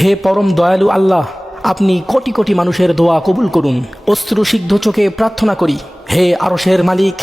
হে পরম দয়ালু আল্লাহ, আপনি কোটি কোটি মানুষের দোয়া কবুল করুন অশ্রুসিদ্ধ চোখে প্রার্থনা করি। হে আরশের মালিক,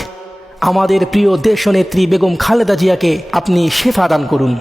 আমাদের প্রিয় দেশনেত্রী বেগম খালেদা জিয়াকে আপনি শেফা দান করুন।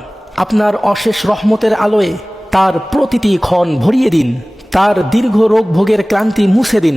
আপনার অশেষ রহমতের আলোয় তার প্রতিটি ক্ষণ ভরিয়ে দিন। তার দীর্ঘ রোগ ভোগের ক্লান্তি মুছে দিন।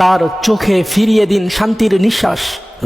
তার চোখে ফিরিয়ে দিন শান্তির নিঃশ্বাস।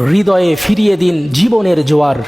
হৃদয়ে ফিরিয়ে দিন জীবনের জোয়ার।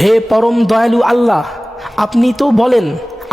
হে পরম দয়ালু আল্লাহ, আপনি তো বলেন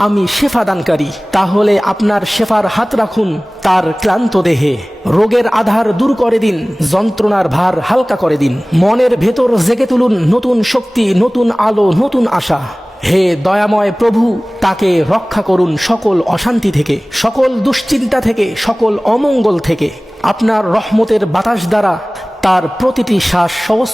আমি শেফা দানকারী তাহলে আপনার শেফার হাত রাখুন তার ক্লান্ত দেহে। রোগের আধার দূর করে দিন, যন্ত্রণার ভার হালকা করে দিন। মনের ভেতর জেগে তুলুন নতুন শক্তি, নতুন আলো, নতুন আশা। হে দয়াময় প্রভু, তাকে রক্ষা করুন সকল অশান্তি থেকে, সকল দুশ্চিন্তা থেকে, সকল অমঙ্গল থেকে। আপনার রহমতের বাতাস দ্বারা তার প্রতিটি শ্বাস সহজ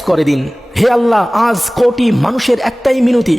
করে দিন। হে আল্লাহ, আজ কোটি মানুষের একটাই মিনতি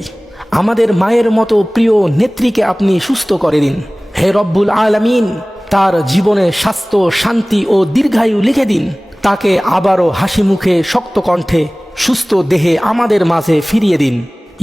আমাদের মায়ের মতো প্রিয় নেত্রীকে আপনি সুস্থ করে দিন। হে রব্বুল আলমিন, তার জীবনে স্বাস্থ্য, শান্তি ও দীর্ঘায়ু লিখে দিন। তাকে আবারও হাসি মুখে শক্ত কণ্ঠে, সুস্থ দেহে আমাদের মাঝে ফিরিয়ে দিন।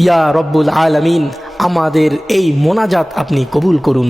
ইয়া রব্বুল আলমিন, আমাদের এই মোনাজাত আপনি কবুল করুন।